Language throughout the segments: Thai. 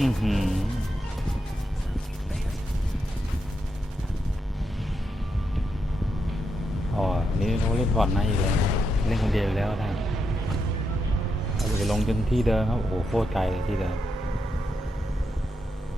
อือหืออ๋อนนี้เขาเล่นก่อนนะอีกแล้วเล่นคนเดียวแล้วท่านเราจะไปลงจนที่เดิมครับ โอ้โหโคตรไกลเลยที่เดิม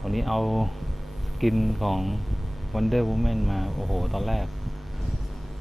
วันนี้เอาสกินของ Wonder Woman มา โอ้โห ตอนแรก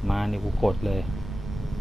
มานี่กูกดเลย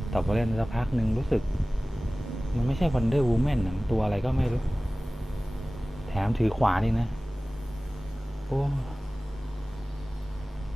แต่พอเล่นสักพักหนึ่งรู้สึก มันไม่ใช่ Wonder Woman นะมันตัวอะไรก็ไม่รู้ ถมถือขวานี่นะ โอ้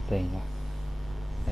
เต็งว่ะ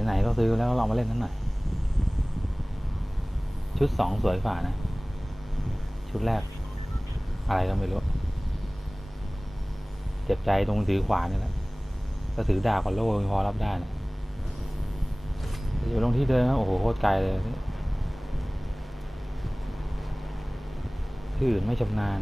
ไหนๆก็ซื้อแล้วเรามาเล่นนั้นหน่อย ชุดสองสวยฝ่านะ ชุดแรก อะไรก็ไม่รู้ เจ็บใจตรงถือขวานี่แหละก็ถือดาบกับโล่พอรับได้นะอยู่ตรงที่เดินนะโอ้โหโคตรไกลเลยที่อื่นไม่ชำนาญ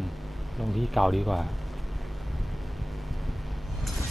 ลงที่เก่าดีกว่า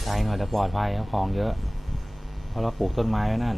ไกลหน่อยแต่ปลอดภัยครับของเยอะ เพราะเราปลูกต้นไม้ไว้นั่น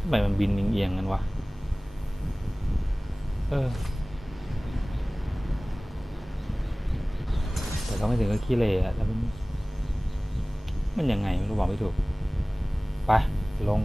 ทำไมมันบินเอียงๆกันวะ เออ แต่ก็ไม่ถึงกับขี้เหร่อะแต่มันมันยังไงไม่รู้บอกไม่ถูก ไป ลง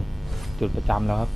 จุดประจำแล้วครับ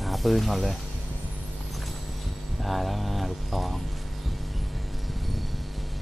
หาปืนก่อนเลย ได้แล้วลูกซอง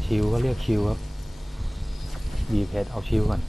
ชิวก็เรียกชิวครับบีเพชเอาชิวก่อน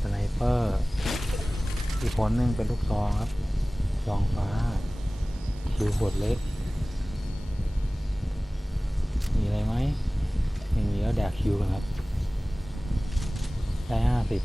สไนเปอร์อีกคนหนึ่งเป็นลูกซองครับซองฟ้า ชิวขวดเล็ก มีอะไรไหมไม่มีแล้วแดกคิวกันครับ ได้ห้าสิบ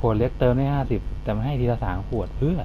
ขวดเล็กเติมได้ห้าสิบแต่ไมันให้ทีละสามขวดเพื่อ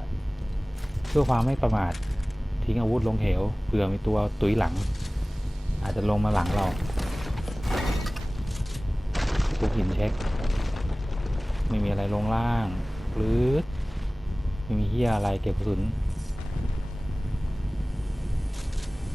เพื่อความไม่ประมาท ทิ้งอาวุธลงเหวเผื่อมีตัวตุยหลัง อาจจะลงมาหลังเราทุกหินเช็ค ไม่มีอะไรลงล่างหรือไม่มีเฮียอะไรเก็บกระสุน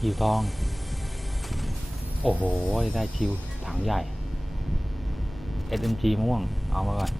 หิวทอง โอ้โห ได้ชิวถังใหญ่ SMG ม่วง เอามาก่อน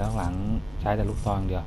เดี๋ยวข้างหลังใช้แต่ลูกซองเดียว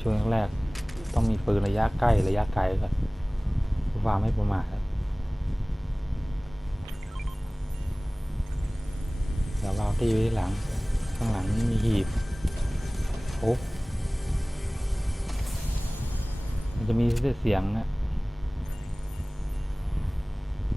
ช่วงแรกต้องมีปืนระยะใกล้ระยะไกลก่อนเพื่อความไม่ประมาทครับเดี๋ยวเราตีไว้ที่หลัง ข้างหลังนี่มีหีบโอ้มันจะมีเสียงนะ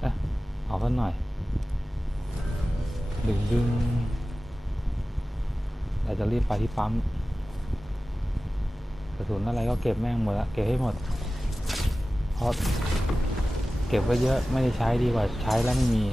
อะเอาสักหน่อย ดึงดึง เราจะรีบไปที่ปั๊มกระสุนอะไรก็เก็บแม่งหมดละเก็บให้หมดเพราะเก็บไว้เยอะไม่ได้ใช้ดีกว่าใช้แล้วไม่มี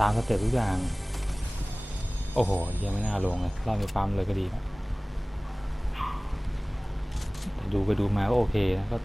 ตามสเต็ปทุกอย่าง โอ้โหยังไม่น่าลงเลยรอบไปปั๊มเลยก็ดีนะแต่ดูไปดูมาก็โอเคนะก็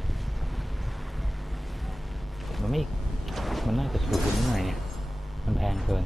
มันไม่ มันน่าจะสูงนิดหน่อยมันแพงเกิน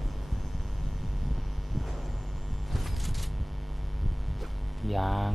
ยาง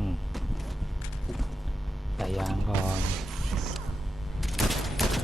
ใส่ยางก่อน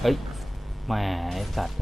เฮ้ยแหมสัตว์ก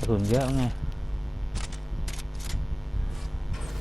ระสุนเยอะไง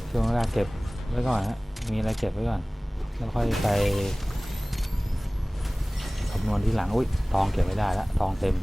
ช่วงเวลาเก็บไว้ก่อนฮะ มีอะไรเก็บไว้ก่อน แล้วค่อยไปคำนวณที่หลัง อุ้ยทองเก็บไม่ได้แล้วทองเต็ม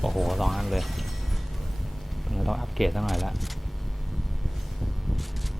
โอ้โหสองอันเลยต้องอัปเกรดสักหน่อยละ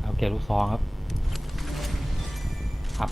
อัปเกรดลูกซองครับ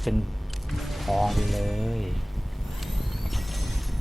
เป็นทองไปเลย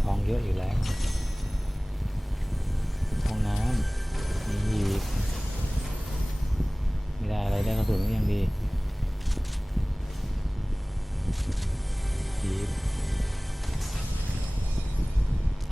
ทองเยอะอยู่แล้วห้องน้ำมีอีกไม่ได้อะไรได้กระสุนก็ยังดีหี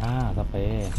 อ่าสเปรย์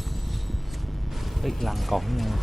เฮ้ยลังกล่องนี่ไง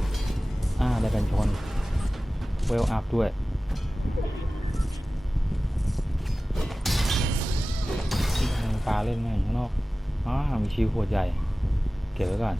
อ่าได้กันชนเวลอัพด้วย ปลา เล่นแม่งข้างนอกอ๋อมีชิวขวดใหญ่ เก็บไว้ก่อน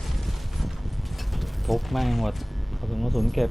ทุบแม่งหมดกระสุนกระสุนเก็บ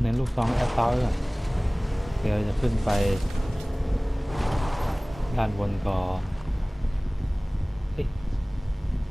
เน้นลูกซองแอสซาล์ก่อนเดี๋ยวจะขึ้นไป ด้านบนก่อน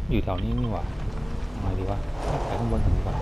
อยู่แถวนี้นี่หว่าทำไงดีวะไปข้างบนกันดีกว่า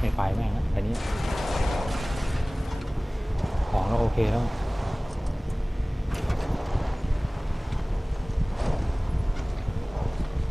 ไม่ไปแม่งนะอันนี้ของ เราโอเคแล้ว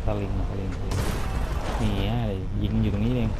สลิงสลิงสลิงนี่ไงยิงอยู่ตรงนี้เอง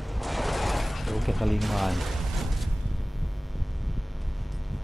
เดี๋ยวกูเก็บสลิงก่อน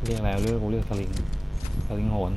เรียกอะไรเรียกกูเรียกสลิงสลิงโหน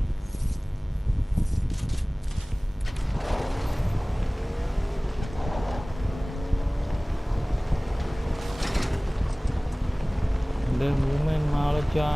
เดินมูเมนมาแล้วจ้า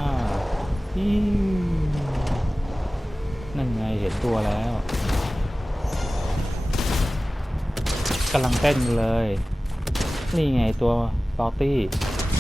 นั่นไงเห็นตัวแล้วกำลังเต้นเลย นี่ไงตัวบาวตี้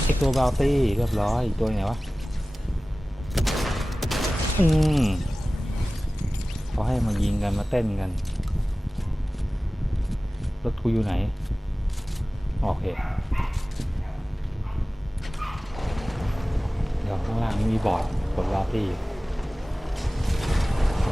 ไอตัวบาวตี้เรียบร้อยอีกตัวไหนวะ อืมเขาให้มายิงกันมาเต้นกัน รถกูอยู่ไหน โอเค เดี๋ยวข้างล่างนี่มีบอร์ดกดบาวตี้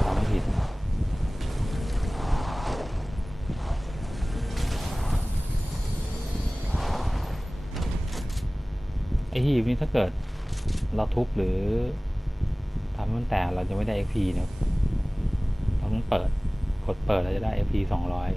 ทำไม่ผิดไอ้หีบนี้ถ้าเกิดเราทุบหรือทำมันแต่เราจะไม่ได้ XP นี่ยเราต้องเปิดกดเปิดเราจะได้ XP สองร้อย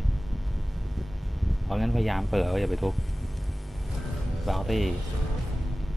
เพราะงั้นพยายามเปิดก็อย่าไปทุบบาวตี้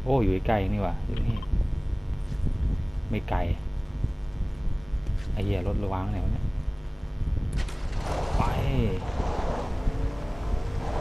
โอ้ อยู่ใกล้ๆนี่ว่ะอยู่นี่ ไม่ไกล ไอ้เหี้ยรถระวังไหนวะเนี่ย ไป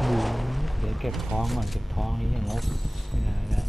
อืมเดี๋ยวเก็บท้องก่อนเก็บท้องนี่ยังงกไม่ได้ไม่ได้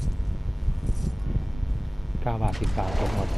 เก้าบาทสิบบาทจบหมด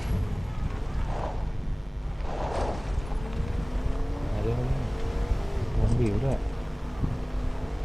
ไปเรื่อยๆวงวิวด้วย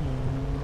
อืม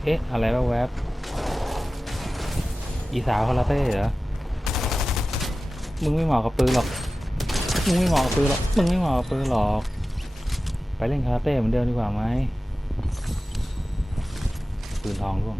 เอ๊ะ อะไรวะแวบอีสาวคาราเต้เหรอ มึงไม่เหมาะกับปืนหรอก มึงไม่เหมาะกับปืนหรอก มึงไม่เหมาะกับปืนหรอก ไปเล่นคาราเต้เหมือนเดิมดีกว่าไหมปืนทองร่วง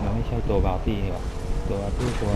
มันไม่ใช่ตัวบาวตี้นี่หรอตัวที่ตัว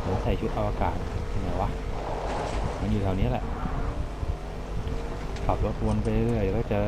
เหมือนใส่ชุดอวกาศที่ไหนวะ มันอยู่แถวนี้แหละ ขับรถวนไปเรื่อยๆเดี๋ยวเจอ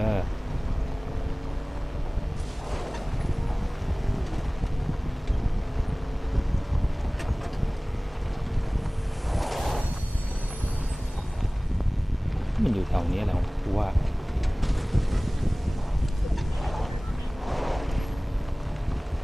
มันอยู่แถวนี้แหละกูว่า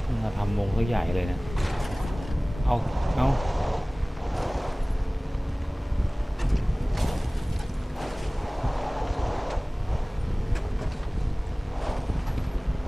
มันมาทำวงก็ใหญ่เลยนะ เอา เอา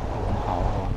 อยู่บนเขาเหรอวะ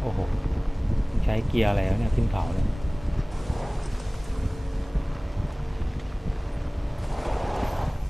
โอ้โหมันใช้เกียร์อะไรวเนี่ยขึ้นเขาเลย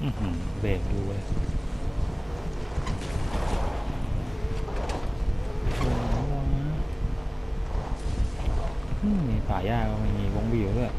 อือหือเบรกดูเลยโอ้โหอืมมีป่าหญ้าก็ม่มีวงวิวด้วย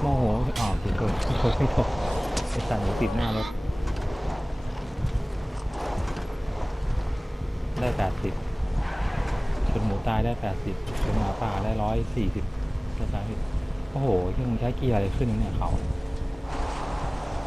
โมโหอ๋อติดคนคนไม่ตกไอสัตว์หนูติดหน้ารถได้แปดสิบ ชนหมูตายได้แปดสิบชนหมาป่าได้ร้อยสี่สิบก็ใช้ผิดโอ้โหที่มึงใช้เกียร์อะไรขึ้นเนี่ยเขา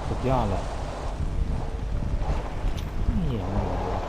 สุดยอดเลยเหี้ยมันเหลือวะ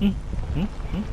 อืมอืมอืม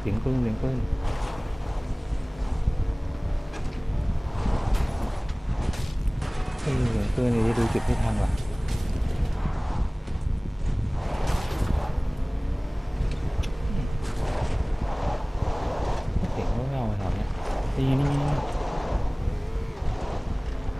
เสียงปืนเสียงปืนเสียงปืนนี่ดูจุดไม่ทันว่ะเสียงเงาๆแถวเนี้ยนี่นี่นี่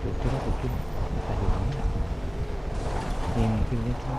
ถูกขึ้นถูกขึ้นใส่อยู่ตรงนี้แหละนี่มันขึ้นนี่ขึ้น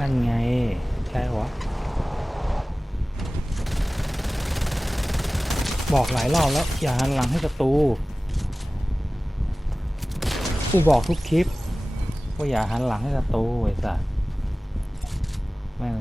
นั่นไง ใช่เหรอวะ บอกหลายรอบแล้ว อย่าหันหลังให้ศัตรูกูบอกทุกคลิปว่าอย่าหันหลังให้ศัตรูไอ้สัสแม่ง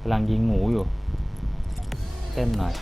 กำลังยิงหมูอยู่ เต้นหน่อย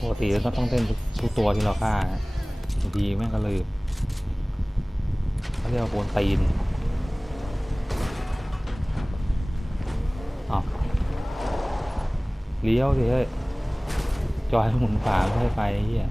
ปกติเราก็ต้องเต้นทุกตัวที่เราฆ่านะบางทีแม่งก็ลืมเขาเรียกว่าโกนตีนเอา เลี้ยวสิเฮ้ย จอยหมุนขวาไม่ให้ไปเฮีย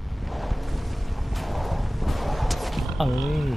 เอ้ย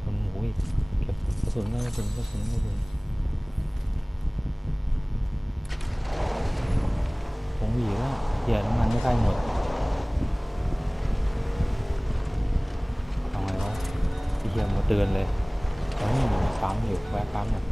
ชนหมูอีกเก็บกระสุนกระสุนกระสุนกระสุนผงหวีแล้วเกียร์น้ำมันไม่ใกล้หมดทำไงวะไอ้เฮียมาเตือนเลยเฮ้ยมันปั๊มอยู่แวะปั๊มหน่ย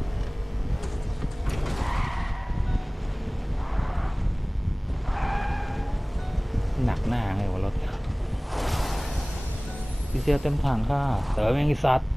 เซลเต็มถังค่ะเติมยังไงสัตว์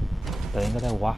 เติมก็ได้วะ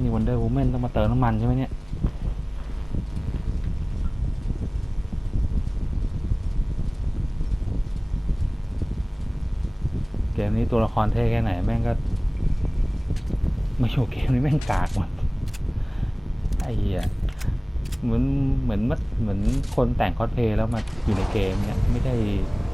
นี่วันเดอร์วูแมนต้องมาเติมน้ำมันใช่ไหมเนี่ยเกมนี้ตัวละครเท่แค่ไหนแม่งก็ม่อยู่เกมนี้แม่งกากหมดไอ้เหี้ย เหมือนเหมือนมัดเหมือนคนแต่งคอสเพลย์แล้วมาอยู่ในเกมเนี่ยไม่ใช่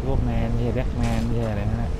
พวกแมนไม่ใช่แบ็กแมนไม่ใช่อะไรนั่นแหละ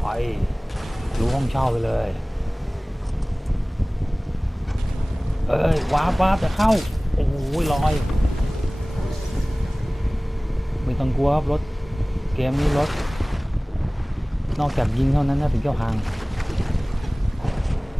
ไปรู้ห้องเช่าไปเลย เอ้ยวาร์ปวาร์ปจะเข้า โอ้โหลอย ไม่ต้องกลัวครับรถ เกมนี้รถ นอกจากยิงเท่านั้นนะถึงเจะพัง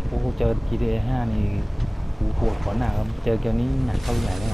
โอ้โหเจอ GTA 5 นีู่ปวดหัวหนักเจอเกมนี้หนักเข้าใหญ่เลย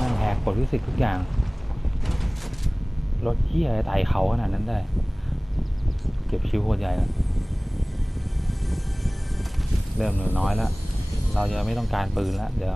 นั่งแหกกฎฟิสิกทุกอย่าง รถเที่ยอะไรไต่เขาขนาดนั้นได้ เก็บชิวโคตรใหญ่นะเริ่มเหลือน้อยแล้ว เราจะไม่ต้องการปืนแล้วเดี๋ยว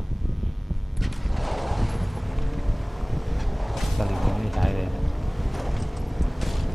สลิงไม่ได้ใช้เลย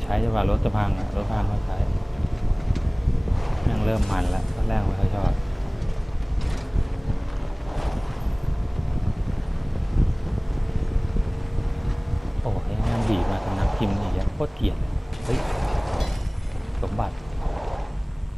ใช้จะว่ารถจะพังอะรถพังก็ใช้ แม่งเริ่มมันแล้วตอนแรกไม่ค่อยชอบโอ้ยแม่งบีบมาทำน้ำพิมพ์อีกแล้วโคตรเกลียดเลยเฮ้ย สมบัติ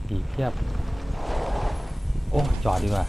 บีบเพียบ โอ้ จอดดีกว่า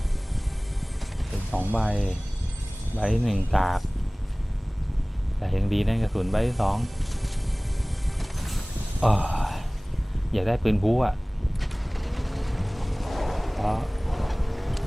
เป็นสองใบ ใบหนึ่งกาก แต่ยังดีได้กระสุนใบสองอยากได้ปืนบู๊อะเพราะ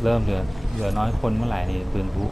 เริ่มเหลือเหลือน้อยคนเมื่อไหร่นี่ปืนพุ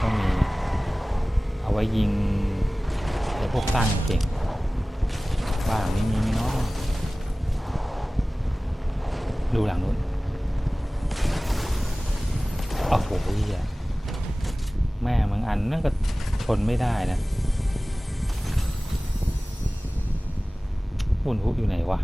ต้องมี เอาไว้ยิงไอ้พวกสร้งเก่ง บ้างนี้มีไหมเนาะดูหลังนู้นโอ้โหเหี้ยแม่บาง อันนั่นก็ทนไม่ได้นะหุ่นพุอยู่ไหนวะ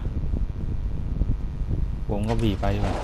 ผมก็บีไปว่ะ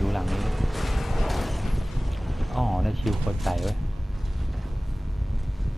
ดูหลังนี้ อ๋อ ได้ชิวโคตรใจไว้ย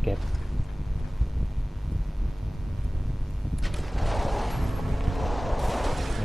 เก็บ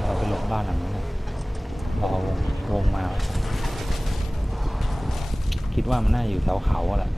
เราไปหลบบ้านหลังนั้นนะรอวงวงมาไว้คิด ว่ามันน่าอยู่แถวเขาอะแหละ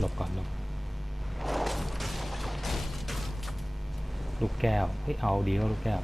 หลบก่อนหลบลูกแก้วเฮ้ยเอาดีก็ลูกแก้ว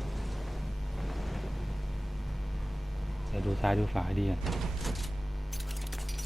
เดี๋ยวดูซ้ายดูฝาดีก่อน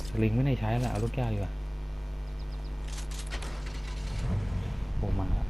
สลิงไม่ได้ใช้แล้วเอาลูกแก้วดีกว่าโอ้มาแล้ว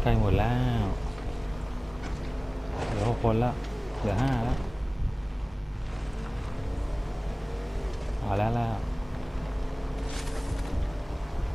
ใกล้หมดแล้ว เหลือหกคนแล้ว เหลือห้าแล้ว เอาแล้วแล้ว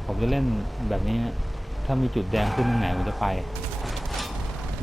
ผมจะเล่นแบบนี้นะีจุดแดงขึ้นตรงไหนผมจะไป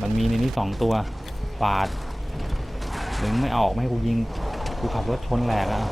มันมีในนี้สองตัวฝาดถึงไม่ออกไม่ให้กูยิง กูขับรถชนแหลกอะ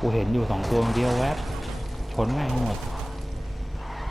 กูเห็นอยู่สองตัวเดียวแวบชนง่ายหมด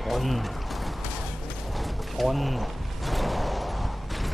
ชน ชน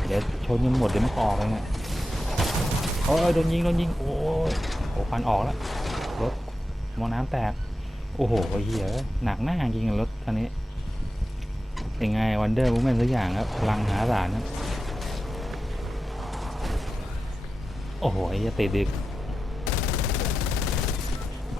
เดี๋ยวชนจนหมดเดี๋ยวมันออกเองอะโอ้ยโดนยิงโดนยิง โอ้ยโอ้ควันออกแล้วรถมอน้ำแตก โอ้โหเหี้ยหนักหน้าจริงรถคันนี้ เป็นไงวันเดอร์บุ๊มแมนสักอย่างครับพลังหาสารนะโอ้โหอย่าติดดิ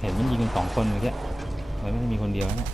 เห็นมันยิงกันสองคนเมื่อกี้มัไม่ได้มีคนเดียวนะ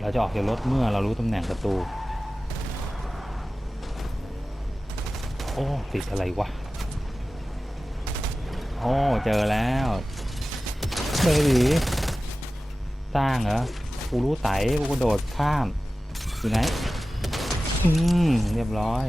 เราจะออกจากรถเมื่อเรารู้ตำแหน่งศัตรูโอ้ ติดอะไรวะ โอ้ เจอแล้วเบบีสร้างเหรอ กูรู้ไตกูกระโดดข้าม อยู่ไหน อืม เรียบร้อย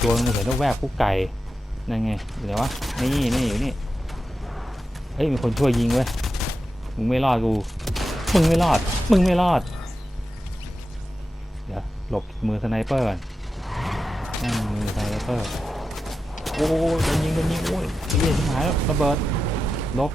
ตัวมึงเห็นแวบกูไก่ นั่นไง อยู่ไหนวะ นี่นี่อยู่นี่ เฮ้ย มีคนช่วยยิงเว้ย มึงไม่รอดกู มึงไม่รอด มึงไม่รอด เดี๋ยวหลบมือสไนเปอร์ก่อนนั่งมือสไนเปอร์ โอ้ยโดนยิงโดนยิงโอ้ยไอ้เหี้ยชิบหายแล้วระเบิดลบ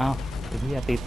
อ้าว ไอ้เหี้ยติด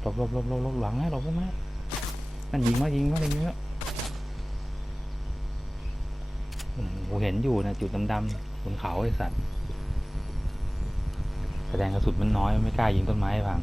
หลบหลบหลบหลบหลบหลังนะหลบพวกนั้นนั่นยิงมายิงมายิงมาอืมกูเห็นอยู่นะจุดดำๆบนเขาไอ้สัตว์แสดงกระสุนมันน้อยไม่กล้ายิงต้นไม้พัง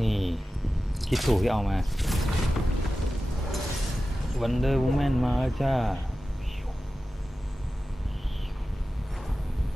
นี่คิดถูกที่เอามาวันเดอร์วูแมนมาแล้วจ้า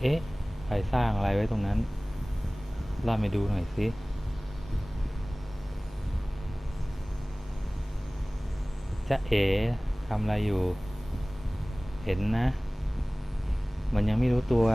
เอ๊ะ ใครสร้างอะไรไว้ตรงนั้นล่าไปดูหน่อยสิจะเอ๋ทำอะไรอยู่ เห็นนะ มันยังไม่รู้ตัว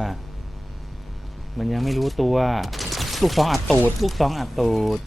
มันยังไม่รู้ตัว ลูกสองอัดตูด ลูกสองอัดตูด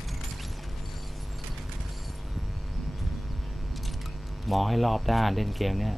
มองให้รอบด้านเล่นเกมเนี่ย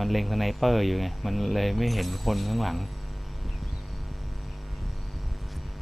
มันเล็งสไนเปอร์อยู่ไง มันเลยไม่เห็นคนข้างหลัง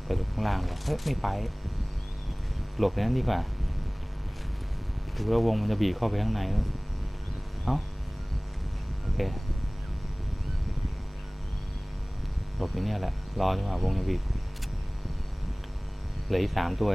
ไปหลบข้างล่างเลยเฮ้ยไม่ไป หลบในนั้นดีกว่าดูว่าววงมันจะบีบเข้าไปข้างในแล้วเอ้าโอเค หลบอยู่เนี่ยแหละ รอจนกว่าวงจะบีบเหลืออีกสามตัว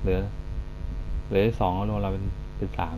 เหลือ เหลือสองรวมเราเป็นเป็นสาม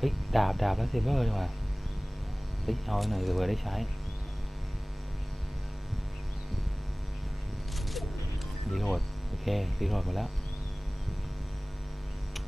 เฮ้ย ดาบดาบแล้วเซเบอร์ดีกว่าเฮ้ย เอาหน่อยเผื่อได้ใช้รีโหลดโอเครีโหลดหมดแล้ว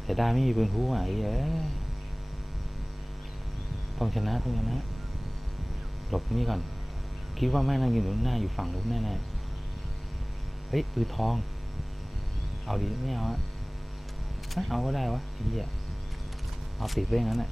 แต่ได้ไม่มีปืนผู้ไหวเอ้ยต้องชนะต้องชนะ หลบนี่ก่อน คิดว่าแม่งนั่งอยู่นู้นหน้าอยู่ฝั่งนู้นแน่ๆเฮ้ยปืนทอง เอาดีไม่เอาอะเอ้ยเอาก็ได้วะไอ้เหี้ย เอาติดไว้อย่างนั้นแหละ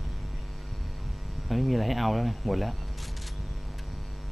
มันไม่มีอะไรให้เอาแล้วไงหมดแล้ว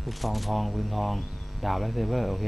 ลูกซองทองปืนทอง ดาบและเซเบอร์โอเค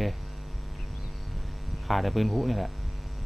ขาดแต่ปืนพุนี่แหละ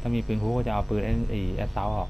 ถ้ามีปืนพุก็จะเอาปืนไอ้ไอแอสซาวออก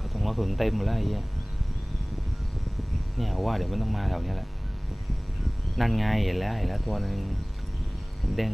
กระสุนกระสุนเต็มหมดแล้วไอ้เหี้ยเนี่ยว่าเดี๋ยวมันต้องมาแถวนี้แหละ นั่นไงเห็นแล้วเห็นแล้วตัวหนึ่งเด้ง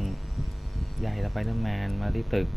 ใหญ่สไปเดอร์แมนมาที่ตึก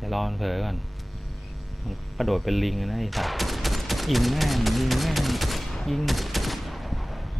จะรอมันเผลอก่อนมันกระโดดเป็นลิงเลยนะไอ้สัสยิงแม่งยิงแม่งยิง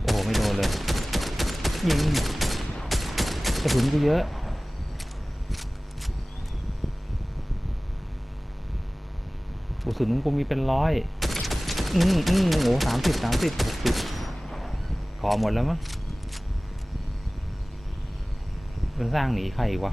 โอ้โหไม่โดนเลย ยิงกระสุนกูเยอะกระสุนกูมีเป็นร้อยอืมอืมโอ้สามสิบสามสิบหกสิบขอหมดแล้วมั้งมันสร้างหนีใครอีกวะ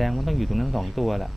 ดงมันต้องอยู่ตรงนั้นสองตัวแหละ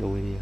ดูดี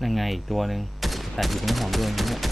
นั่นไงอีกตัวหนึ่งแต่อยู่ตรงนั้นสองตัวอย่างนี้เนี่ย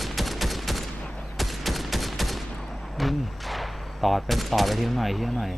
ยิงต่อไปต่อไปทีละหน่อยทีละหน่อย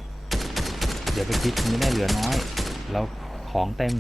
เดี๋ยวไปคิดมันจะได้เหลือน้อย แล้วของเต็ม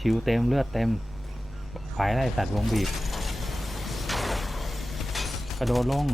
ชิวเต็มเลือดเต็มไปไล่สัตว์วงบีบ กระโดดลง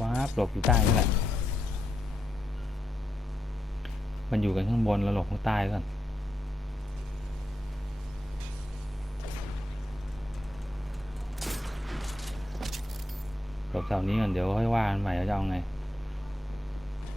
ว้าบหลบอยู่ใต้นี่แหละ มันอยู่กันข้างบนแล้วหลบข้างใต้ก่อนหลบแถวนี้ก่อนเดี๋ยวค่อยว่ากันใหม่ว่าจะเอาไง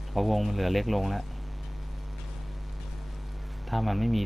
เพราะวงมันเหลือเล็กลงแล้ว ถ้ามันไม่มี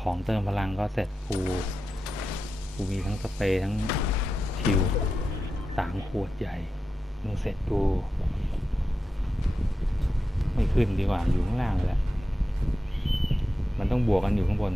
ของเติมพลังก็เสร็จกูกูมีทั้งสเปรย์ทั้งชิลสามขวดใหญ่มึงเสร็จกู ไม่ขึ้นดีกว่าอยู่ข้างล่างเลยแหละมันต้องบวกกันอยู่ข้างบน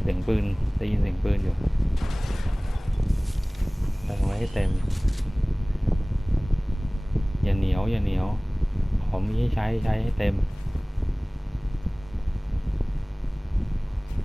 เสียงปืนได้ยินเสียงปืนอยู่เติมไว้ให้เต็ม อย่าเหนียว อย่าเหนียว ของมีให้ใช้ใช้ให้เต็ม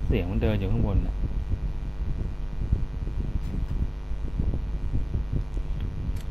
เสียงมันเดินอยู่ข้างบนน่ะ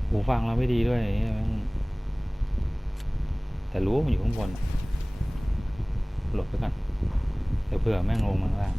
หูฟังเราไม่ดีด้วยไอ้เหี้ยแม่ง แต่รู้ว่ามันอยู่ข้างบน หลบไปก่อนเดี๋ยวเผื่อแม่งลงมาล่าง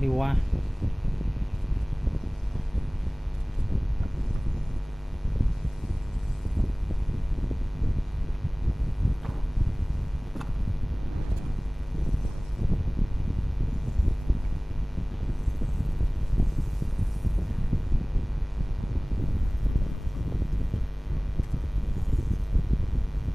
สิวะ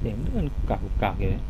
เสียงเดินกุกกักกุกกักอยู่เลย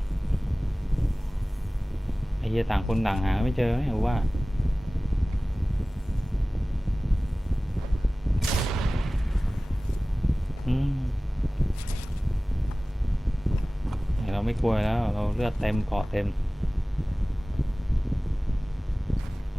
ไอ้เหี้ยต่างคนต่างหาไม่เจอไงว่า อืม เนี่ยเราไม่กลัวแล้ว เราเลือดเต็มเกาะเต็ม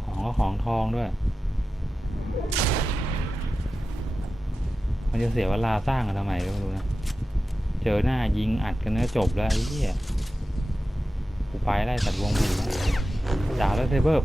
ของก็ของทองด้วย มันจะเสียเวลาสร้างกันทำไมก็ไม่รู้นะ เจอหน้ายิงอัดกันเนื้อจบแล้วไอ้เหี้ยกูไปไล่ตัดวงหมูนจ่าแล้วเซเบอร์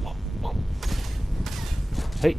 เฮ้ย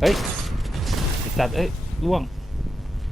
เฮ้ยสัตว์เอ้ยล่วง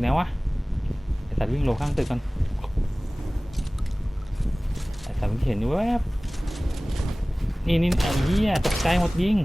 แนววะไอสัตว์วิ่งลงข้างตึกกัน ไอสัตว์มันเห็นอยู่แวบนี่นี่ไอ้เหี้ยตกใจหมดยิง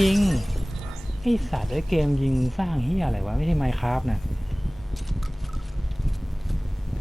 ยิงไอสัตว์ไอเกมยิงสร้างเหี้ยอะไรวะ ไม่ใช่ไมค์คราฟนะ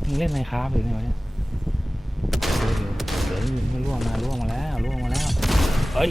มึงเล่นไมค์คราฟหรือไงวะเนี่ยเดี๋ยวเดี๋ยวมันล่วงมาล่วงมาแล้วล่วงมาแล้วเอ้ย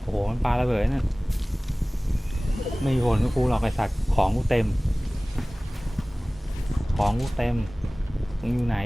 โอ้โหมันปลาระเบิดนั่นไม่มีผลกูหรอกไอสัตว์ของกูเต็ม ของกูเต็มมึงอยู่ไหน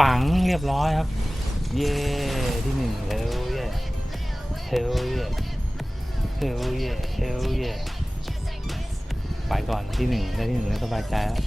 ปังเรียบร้อยครับ เย่ที่หนึ่งเฮลเย่เฮลเย่เฮลเย่เฮลเย่ไปก่อนที่หนึ่งได้ที่หนึ่งแล้วสบายใจแล้ว